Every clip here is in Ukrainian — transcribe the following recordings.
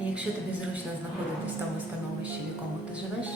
І якщо тобі зручно знаходитись в тому становищі, в якому ти живеш,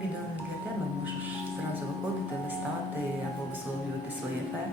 відео не для тебе, можеш зразу виходити, листати або висловлювати своє фе.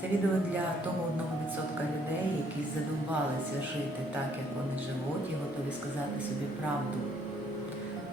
Це відео для того одного відсотка людей, які задумалися жити так, як вони живуть, і готові сказати собі правду,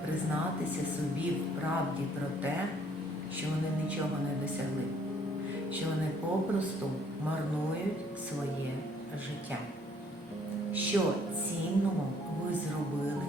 признатися собі в правді про те, що вони нічого не досягли, що вони попросту марнують своє життя. Що цінного ви зробили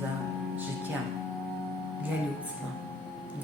за життя для людства,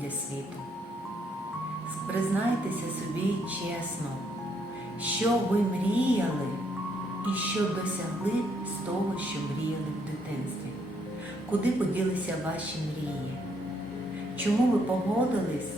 для світу? Признайтеся собі чесно, що ви мріяли і що досягли з того, що мріяли в дитинстві. Куди поділися ваші мрії? Чому ви погодились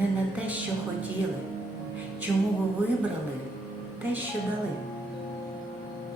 не на те, що хотіли? Чому ви вибрали те, що дали?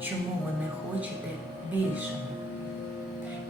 Чому ви не хочете більшого?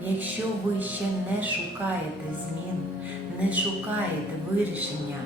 Якщо ви ще не шукаєте змін, не шукаєте вирішення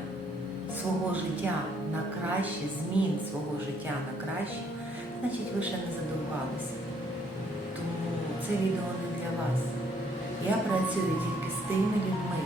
свого життя на краще, змін свого життя на краще, значить ви ще не задовбалися. Тому це відео не для вас. Я працюю тільки з тими людьми,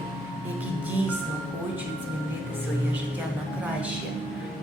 які дійсно хочуть змінити своє життя на краще.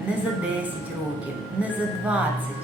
Не за 10 років, не за 20,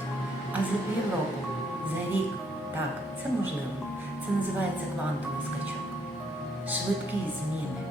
а за півроку, за рік. Так, це можливо. Це називається квантовий скачок. Швидкі зміни.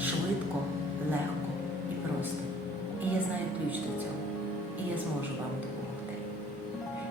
Швидко, легко і просто. І я знаю ключ до цього. І я зможу вам допомогти.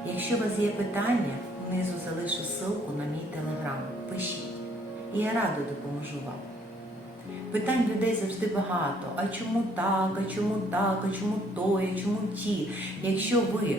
Якщо у вас є питання, внизу залишу ссылку на мій телеграм. Пишіть. І я радо допоможу вам. Питань людей завжди багато. А чому так, а чому так, а чому то, а чому ті? Якщо ви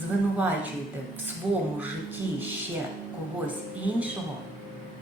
звинувачуєте в своєму житті ще когось іншого,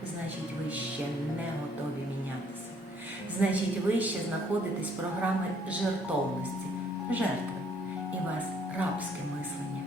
значить ви ще не готові мінятися. Значить, ви ще знаходитесь в програмі жертовності, жертви, і вас рабське мислення.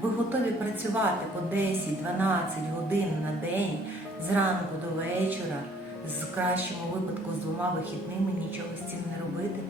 Ви готові працювати по 10-12 годин на день зранку до вечора, з кращому випадку з двома вихідними нічого з цим не робити.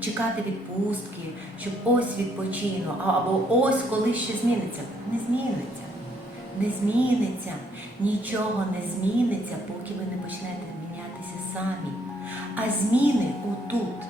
Чекати відпустки, щоб ось відпочину, або ось коли ще зміниться. Не зміниться. Не зміниться. Нічого не зміниться, поки ви не почнете мінятися самі. А зміни отут,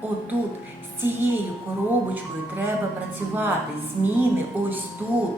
отут, з цією коробочкою треба працювати. Зміни ось тут.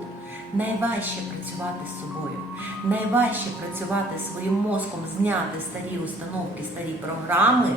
Найважче працювати з собою, найважче працювати своїм мозком, зняти старі установки, старі програми,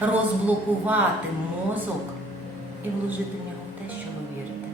розблокувати мозок і вложити в нього те, що ви вірите,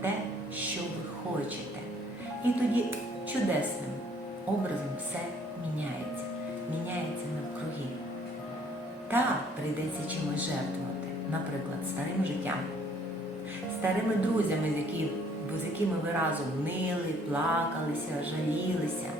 те, що ви хочете. І тоді чудесним образом все міняється, міняється навкруги. Так, прийдеться чимось жертвувати, наприклад, старим життям, старими друзями, з які- з якими ви разом нили, плакалися, жалілися.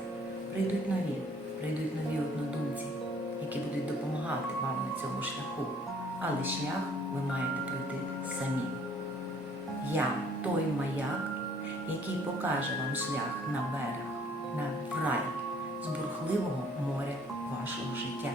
Прийдуть нові, прийдуть нові однодумці, які будуть допомагати вам на цьому шляху. Але шлях ви маєте пройти самі. Я той маяк, який покаже вам шлях на берег, на рай з бурхливого моря вашого життя.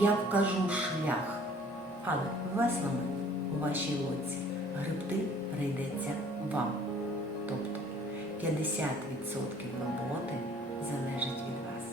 Я вкажу шлях, але веслами у вашій лодці 50% роботи залежить від вас.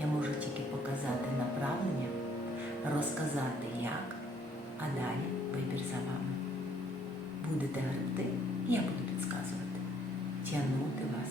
Я можу тільки показати направлення, розказати як, а далі вибір за вами. Будете гребти, я буду підказувати, тягнути вас